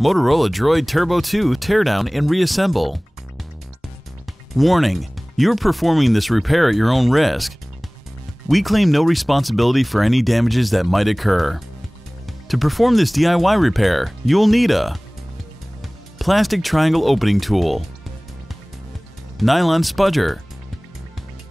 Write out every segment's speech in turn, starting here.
Motorola Droid Turbo 2 teardown and reassemble. Warning, you're performing this repair at your own risk. We claim no responsibility for any damages that might occur. To perform this DIY repair, you'll need a plastic triangle opening tool, nylon spudger,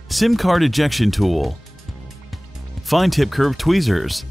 SIM card ejection tool, fine tip curved tweezers,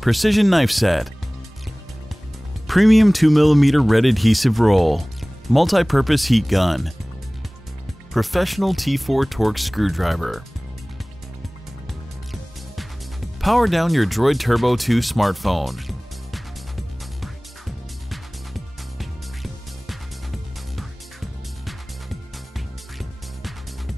precision knife set, premium 2mm red adhesive roll, multi-purpose heat gun, professional T4 Torx screwdriver. Power down your Droid Turbo 2 smartphone.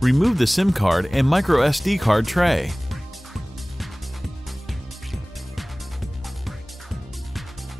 Remove the SIM card and micro SD card tray.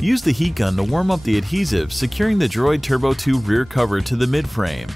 Use the heat gun to warm up the adhesive securing the Droid Turbo 2 rear cover to the midframe.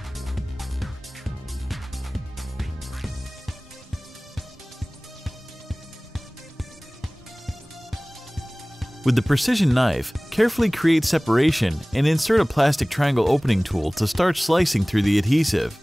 With the precision knife, carefully create separation and insert a plastic triangle opening tool to start slicing through the adhesive.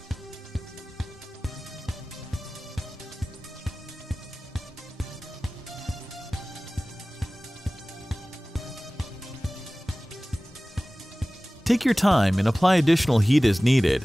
Take your time and apply additional heat as needed.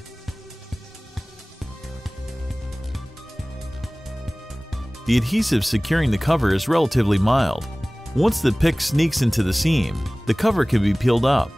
The adhesive securing the cover is relatively mild. Once the pick sneaks into the seam, the cover can be peeled up.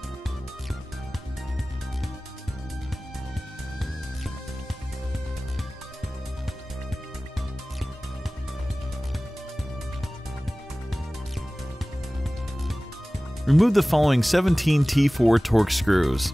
Remove the following 17 T4 Torx screws.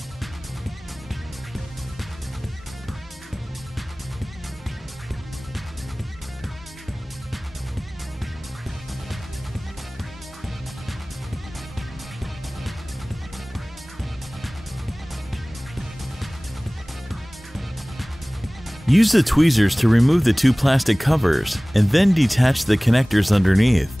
Use the tweezers to remove the two plastic covers and then detach the connectors underneath.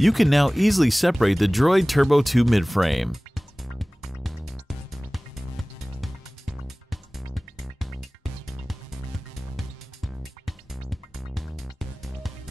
You can now easily separate the Droid Turbo 2 midframe.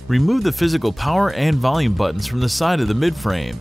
Remove the physical power and volume buttons from the side of the midframe.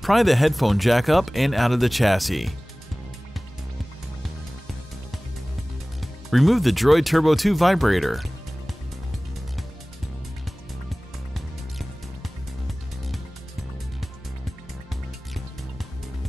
Pry the headphone jack up and out of the chassis. Remove the Droid Turbo 2 vibrator.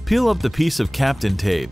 Peel up the piece of Kapton tape.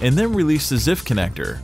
And then release the ZIF connector.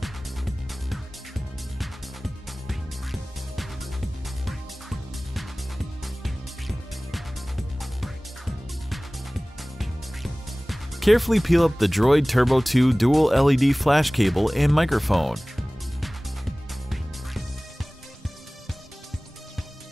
Carefully peel up the Droid Turbo 2 dual LED flash cable and microphone.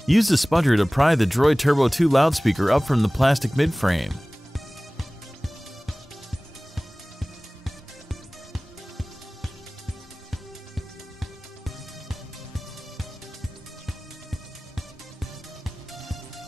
Use the spudger to pry the Droid Turbo 2 loudspeaker up from the plastic midframe.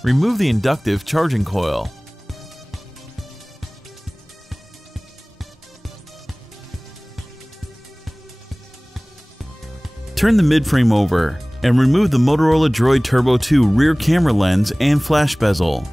Remove the inductive charging coil. Turn the midframe over and remove the Motorola Droid Turbo 2 rear camera lens and flash bezel.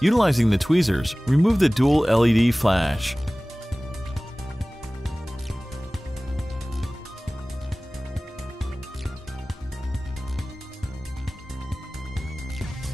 Utilizing the tweezers, remove the dual LED flash.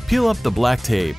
Peel up the black tape.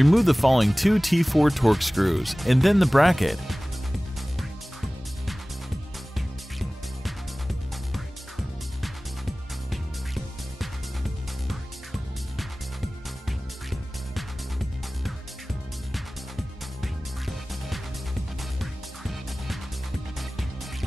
Remove the following two T4 Torx screws and then the bracket.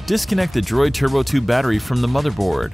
Disconnect the Droid Turbo 2 battery from the motherboard.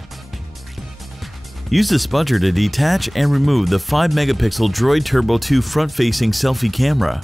Use the spudger to detach and remove the 5 megapixel Droid Turbo 2 front-facing selfie camera.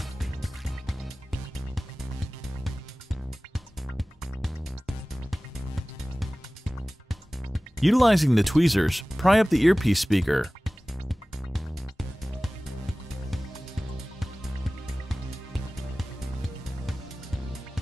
Utilizing the tweezers, pry up the earpiece speaker.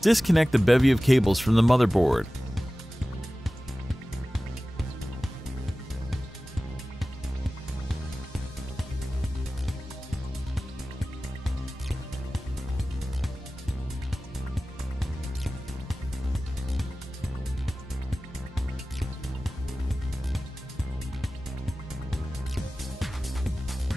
Disconnect the bevy of cables from the motherboard.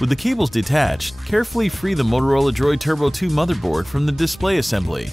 With the cables detached, carefully free the Motorola Droid Turbo 2 motherboard from the display assembly.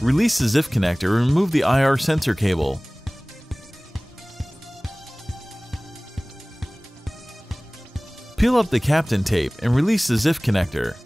Release the ZIF connector and remove the IR sensor cable. Peel up the Kapton tape and release the ZIF connector.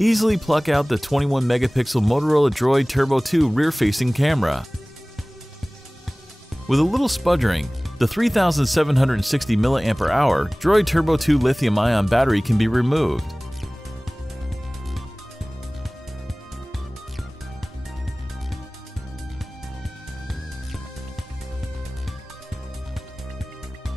Easily pluck out the 21 megapixel Motorola Droid Turbo 2 rear-facing camera. With a little sputtering, the 3760 mAh Droid Turbo 2 lithium-ion battery can be removed.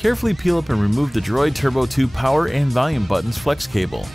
Carefully peel up and remove the Droid Turbo 2 power and volume buttons flex cable.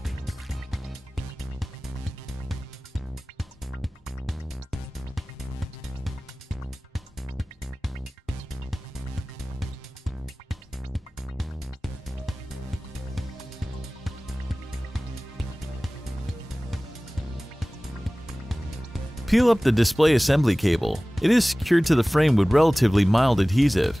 Peel up the display assembly cable. It is secured to the frame with relatively mild adhesive.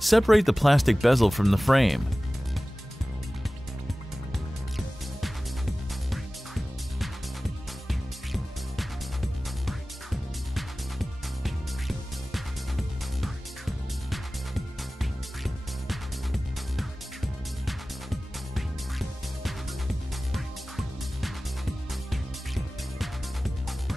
Separate the plastic bezel from the frame.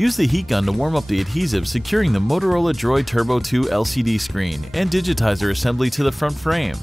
Use the heat gun to warm up the adhesive securing the Motorola Droid Turbo 2 LCD screen and digitizer assembly to the front frame.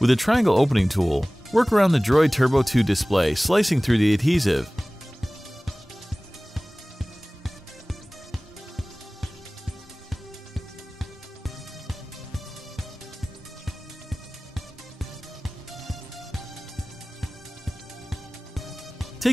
With a triangle opening tool, work around the Droid Turbo 2 display, slicing through the adhesive.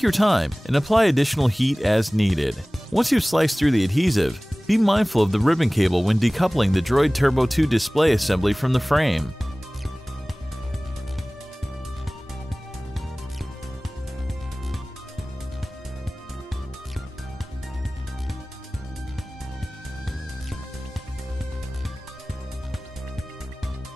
Take your time and apply additional heat as needed. Once you've sliced through the adhesive, be mindful of the ribbon cable when decoupling the Droid Turbo 2 display assembly from the frame.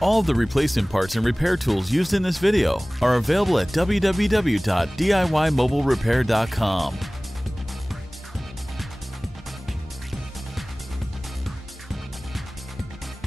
All the replacement parts and repair tools used in this video are available at www.diymobilerepair.com.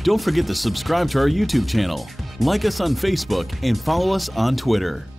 Don't forget to subscribe to our YouTube channel, like us on Facebook, and follow us on Twitter.